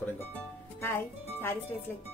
തുടങ്ങിക്കോ ഹായ് സാരി സ്റ്റേജിലേക്ക്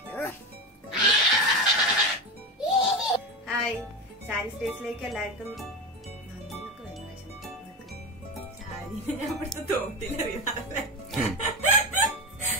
ഹായ് സാരി സ്റ്റേജിലേക്ക് എല്ലാവർക്കും സാരി ഞാൻ തോട്ടില്ല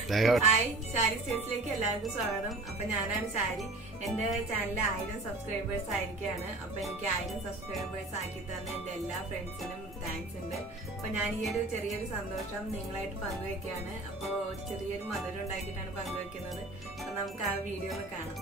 ഹായ് ഷാരി സ്റ്റേസിലേക്ക് എല്ലാവർക്കും സ്വാഗതം. അപ്പൊ ഞാനാണ് സാരി എന്റെ ചാനലിൽ ആയിരം സബ്സ്ക്രൈബേഴ്സ് ആയിരിക്കാണ് അപ്പൊ എനിക്ക് ആയിരം സബ്സ്ക്രൈബേഴ്സ് ആക്കി തന്ന എന്റെ എല്ലാ ഫ്രണ്ട്സിനും താങ്ക്സ് ഉണ്ട്. അപ്പൊ ഞാൻ ഈ ഒരു ചെറിയൊരു സന്തോഷം നിങ്ങളായിട്ട് പങ്കുവെക്കുകയാണ്. അപ്പോൾ ചെറിയൊരു മധുരം ഉണ്ടാക്കിയിട്ടാണ് പങ്കുവെക്കുന്നത്. അപ്പൊ നമുക്ക് ആ വീഡിയോ കാണാം.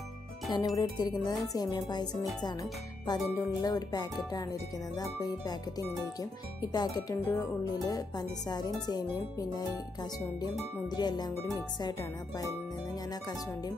ഞാനിവിടെ എടുത്തിരിക്കുന്നത് സേമിയ പായസം മിക്സ് ആണ്. അപ്പോൾ അതിന്റെ ഉള്ളിൽ ഒരു പാക്കറ്റാണ് ഇരിക്കുന്നത്. അപ്പോൾ ഈ പാക്കറ്റ് ഇങ്ങനെ ഇരിക്കും. ഈ പാക്കറ്റിന്റെ ഉള്ളിൽ പഞ്ചസാരയും സേമിയയും പിന്നെ കശുവണ്ടിയും മുന്തിരിയും എല്ലാം കൂടി മിക്സ് ആയിട്ടാണ്. അപ്പോൾ അതിൽ നിന്ന് ഞാൻ ആ കശുവണ്ടിയും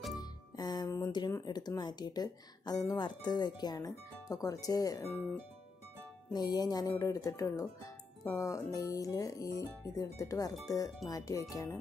മുന്തിരിയും എടുത്ത് മാറ്റിയിട്ട് അതൊന്ന് വറുത്ത് വയ്ക്കുകയാണ് അപ്പോൾ കുറച്ച് നെയ്യേ ഞാനിവിടെ എടുത്തിട്ടുള്ളൂ. അപ്പോൾ നെയ്യിൽ ഈ ഇത് എടുത്തിട്ട് വറുത്ത് മാറ്റി വയ്ക്കുകയാണ്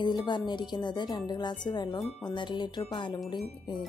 ഇതിൽ പറഞ്ഞിരിക്കുന്നത് രണ്ട് ഗ്ലാസ് വെള്ളവും ഒന്നര ലിറ്റർ പാലും കൂടി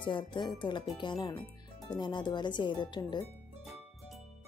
ചേർത്ത് തിളപ്പിക്കാനാണ്. അപ്പോൾ ഞാൻ അതുപോലെ ചെയ്തിട്ടുണ്ട്.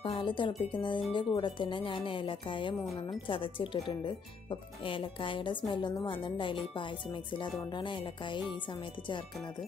പാൽ തിളപ്പിക്കുന്നതിന്റെ കൂടെ തന്നെ ഞാൻ ഏലക്കായ മൂന്നെണ്ണം ചതച്ചിട്ടിട്ടുണ്ട്. അപ്പോൾ ഏലക്കായയുടെ സ്മെല്ലൊന്നും വന്നിട്ടുണ്ടായില്ല ഈ പായസം മിക്സിൽ അതുകൊണ്ടാണ് ഏലക്കായ ഈ സമയത്ത് ചേർക്കുന്നത്.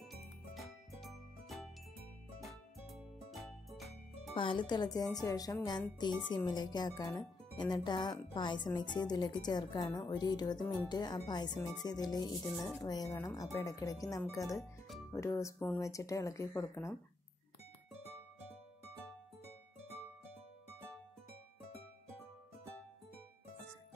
പാൽ തിളച്ചതിന് ശേഷം ഞാൻ തീ സിമ്മിലേക്ക് ആക്കാണ്. എന്നിട്ട് ആ പായസം മിക്സ് ഇതിലേക്ക് ചേർക്കുകയാണ്. ഒരു ഇരുപത് മിനിറ്റ് ആ പായസം മിക്സ് ഇതിൽ ഇരുന്ന് വേകണം അപ്പോൾ ഇടയ്ക്കിടയ്ക്ക് നമുക്കത് ഒരു സ്പൂൺ വെച്ചിട്ട് ഇളക്കി കൊടുക്കണം.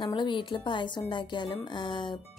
നമ്മൾ വീട്ടിൽ പായസം ഉണ്ടാക്കിയാലും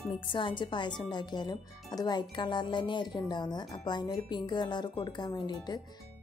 മിക്സ് വാങ്ങിച്ച് പായസം ഉണ്ടാക്കിയാലും അത് വൈറ്റ് കളറിൽ തന്നെയായിരിക്കും ഉണ്ടാവുന്നത്. അപ്പോൾ അതിനൊരു പിങ്ക് കളർ കൊടുക്കാൻ വേണ്ടിയിട്ട്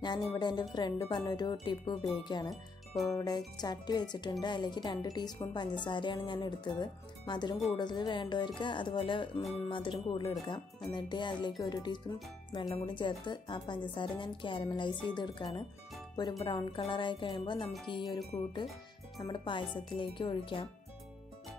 ഞാൻ ഇവിടെ എന്റെ ഫ്രണ്ട് പറഞ്ഞൊരു ടിപ്പ് ഉപയോഗിക്കുകയാണ്. അപ്പോൾ ഇവിടെ ചട്ടി വെച്ചിട്ടുണ്ട്. അതിലേക്ക് രണ്ട് ടീസ്പൂൺ പഞ്ചസാരയാണ് ഞാൻ എടുത്തത്. മധുരം കൂടുതൽ വേണ്ടവർക്ക് അതുപോലെ മധുരം കൂടുതൽ എടുക്കാം. എന്നിട്ട് അതിലേക്ക് ഒരു ടീസ്പൂൺ വെള്ളം കൂടി ചേർത്ത് ആ പഞ്ചസാര ഞാൻ ക്യാരമലൈസ് ചെയ്തെടുക്കുകയാണ്. അപ്പോൾ ഒരു ബ്രൗൺ കളറായി കഴിയുമ്പോൾ നമുക്ക് ഈ ഒരു കൂട്ട് നമ്മുടെ പായസത്തിലേക്ക് ഒഴിക്കാം.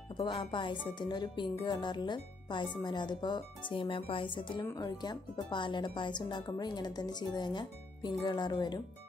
അപ്പോൾ ആ പായസത്തിന്റെ ഒരു പിങ്ക് കളറിൽ പായസം വരാം. അതിപ്പോൾ സേമിയ പായസത്തിലും ഒഴിക്കാം. ഇപ്പോൾ പാലട പായസം ഉണ്ടാക്കുമ്പോൾ ഇങ്ങനെ തന്നെ ചെയ്ത് കഴിഞ്ഞാൽ പിങ്ക് കളർ വരും.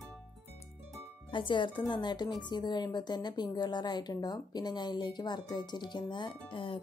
അത് ചേർത്ത് നന്നായിട്ട് മിക്സ് ചെയ്ത് കഴിയുമ്പോൾ തന്നെ പിങ്ക് കളർ ആയിട്ടുണ്ടാവും പിന്നെ ഞാൻ ഇതിലേക്ക് വറുത്ത് വെച്ചിരിക്കുന്ന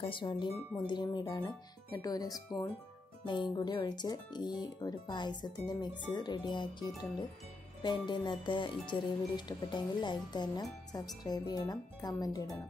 കശുവണ്ടിയും മുന്തിരിയും ഇടാണ്. എന്നിട്ട് ഒരു സ്പൂൺ നെയ്യും കൂടി ഒഴിച്ച് ഈ ഒരു പായസത്തിന്റെ മിക്സ് റെഡിയാക്കിയിട്ടുണ്ട് അപ്പോൾ എന്റെ ഇന്നത്തെ ഈ ചെറിയ വീഡിയോ ഇഷ്ടപ്പെട്ടെങ്കിൽ ലൈക്ക് തരണം സബ്സ്ക്രൈബ് ചെയ്യണം കമന്റ് ഇടണം.